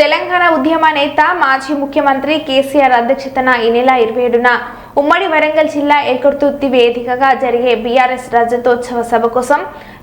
తెలంగాణ ఉద్యమ నేత మాజీ ముఖ్యమంత్రి కేసీఆర్ అధ్యక్షతన ఈ నెల ఇరవై ఏడున ఉమ్మడి వరంగల్ జిల్లా ఏకర్తుర్తి వేదికగా జరిగే బీఆర్ఎస్ రజతోత్సవ సభ కోసం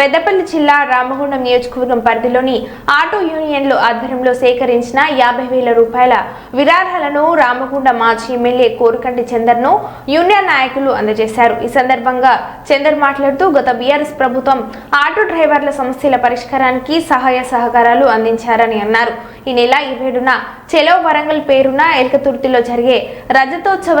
పెద్దపల్లి జిల్లా రామగుండం నియోజకవర్గం పరిధిలోని ఆటో యూనియన్లు ఆధ్వర్యంలో సేకరించిన యాభై వేల రూపాయల విరాళాలను రామగుండ మాజీ ఎమ్మెల్యే కోరుకంటి చందర్ను యూనియన్ నాయకులు అందజేశారు. ఈ సందర్భంగా చందర్ మాట్లాడుతూ గత బీఆర్ఎస్ ప్రభుత్వం ఆటో డ్రైవర్ల సమస్యల పరిష్కారానికి సహాయ సహకారాలు అందించారని అన్నారు. ఈ నెల ఇరవైడున చెలో వరంగల్ పేరున ఎల్కతుర్తిలో జరిగే రజతోత్సవ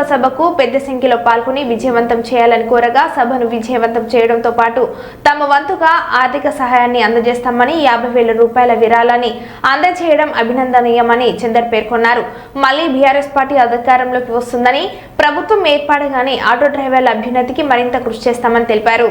సభకు పెద్ద సంఖ్యలో పాల్గొని విజయవంతం చేయాలని కోరగా సభను విజయవంతం చేయడంతో పాటు తమ వంతుగా ఆర్థిక సహాయాన్ని అందజేస్తామని యాభై వేల రూపాయల విరాళాన్ని అందజేయడం అభినందనీయమని చందర్ పేర్కొన్నారు. మళ్ళీ బీఆర్ఎస్ పార్టీ అధికారంలోకి వస్తుందని ప్రభుత్వం ఏర్పడగానే ఆటో డ్రైవర్ల అభ్యున్నతికి మరింత కృషి చేస్తామని తెలిపారు.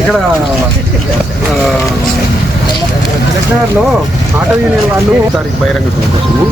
ఇక్కడ ఆటో యూనియన్ వాళ్ళు తారీఖు బహిరంగ కోసము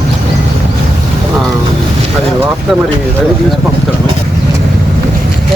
అది వార్త మరి రవి తీసి పంపుతాడు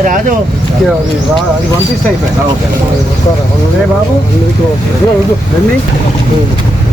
రాజు. అది అది పంపిస్తే అయిపోయింది. బాబు? నీకు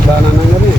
దాని అనగానే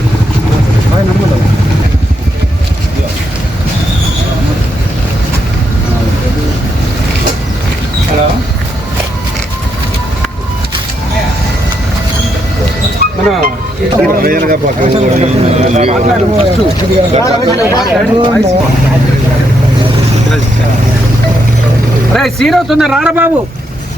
రే సీన్ అవుతున్నా రారా బాబు.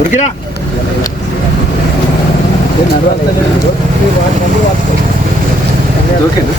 ఉరికిరా. ఓకేనా?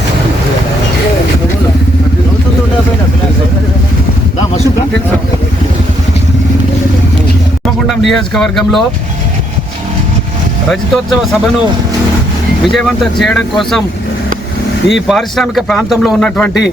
మసూద్ రామగుండం నియోజకవర్గంలో రజతోత్సవ సభను విజయవంతం చేయడం కోసం ఈ పారిశ్రామిక ప్రాంతంలో ఉన్నటువంటి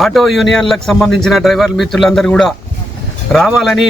ఆటో యూనియన్లకు సంబంధించిన డ్రైవర్ మిత్రులందరూ కూడా రావాలని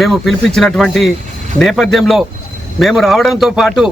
మేము పిలిపించినటువంటి నేపథ్యంలో మేము రావడంతో పాటు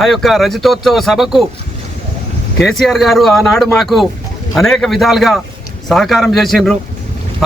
ఆ యొక్క రజతోత్సవ సభకు కేసీఆర్ గారు ఆనాడు మాకు అనేక విధాలుగా సహకారం చేసిండ్రు.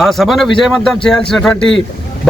ఆ సభను విజయవంతం చేయాల్సినటువంటి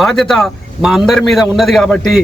బాధ్యత మా అందరి మీద ఉన్నది కాబట్టి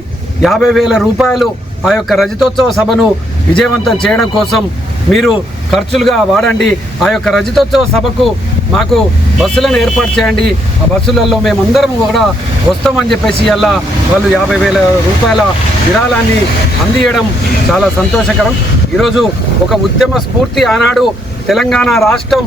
యాభై వేల రూపాయలు ఆ యొక్క రజతోత్సవ సభను విజయవంతం చేయడం కోసం మీరు ఖర్చులుగా వాడండి. ఆ యొక్క రజతోత్సవ సభకు మాకు బస్సులను ఏర్పాటు చేయండి. ఆ బస్సులలో మేమందరం కూడా వస్తామని చెప్పేసి అలా వాళ్ళు యాభై వేల రూపాయల విరాళాన్ని అందియడం చాలా సంతోషకరం. ఈరోజు ఒక ఉద్యమ స్ఫూర్తి ఆనాడు తెలంగాణ రాష్ట్రం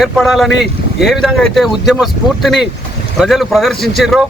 ఏర్పడాలని ఏ విధంగా అయితే ఉద్యమ స్ఫూర్తిని ప్రజలు ప్రదర్శించారో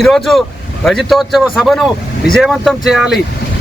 ఈరోజు రజతోత్సవ సభను విజయవంతం చేయాలి.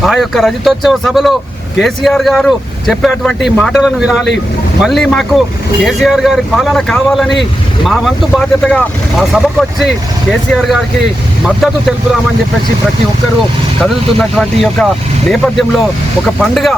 ఆ యొక్క రజతోత్సవ సభలో కేసీఆర్ గారు చెప్పేటువంటి మాటలను వినాలి. మళ్ళీ మాకు కేసీఆర్ గారి పాలన కావాలని మా వంతు బాధ్యతగా ఆ సభకు వచ్చి కేసీఆర్ గారికి మద్దతు తెలుపుదామని చెప్పేసి ప్రతి ఒక్కరూ కదులుతున్నటువంటి ఈ యొక్క నేపథ్యంలో ఒక పండుగ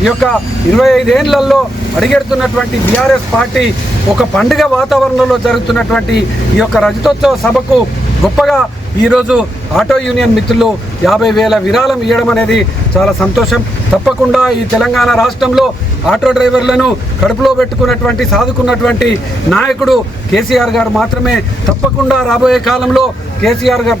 ఈ యొక్క ఇరవై ఐదేళ్ళలో అడిగెడుతున్నటువంటి బీఆర్ఎస్ పార్టీ ఒక పండుగ వాతావరణంలో జరుగుతున్నటువంటి ఈ యొక్క రజతోత్సవ సభకు గొప్పగా ఈరోజు ఆటో యూనియన్ మిత్రులు యాభై వేల విరాళం ఇవ్వడం అనేది చాలా సంతోషం. తప్పకుండా ఈ తెలంగాణ రాష్ట్రంలో ఆటో డ్రైవర్లను కడుపులో పెట్టుకున్నటువంటి సాదుకున్నటువంటి నాయకుడు కేసీఆర్ గారు మాత్రమే. తప్పకుండా రాబోయే కాలంలో కేసీఆర్ గారు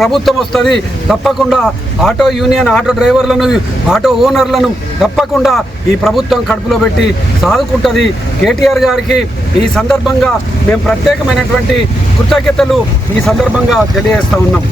ప్రభుత్వం వస్తుంది. తప్పకుండా ఆటో యూనియన్ ఆటో డ్రైవర్లను ఆటో ఓనర్లను తప్పకుండా ఈ ప్రభుత్వం కడుపులో పెట్టి సాదుకుంటుంది. కేటీఆర్ గారికి ఈ సందర్భంగా మేము ప్రత్యేకమైనటువంటి కృతజ్ఞతలు ఈ సందర్భంగా తెలియజేస్తా ఉన్నాం.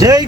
జై